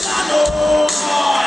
Milano.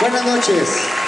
Buenas noches.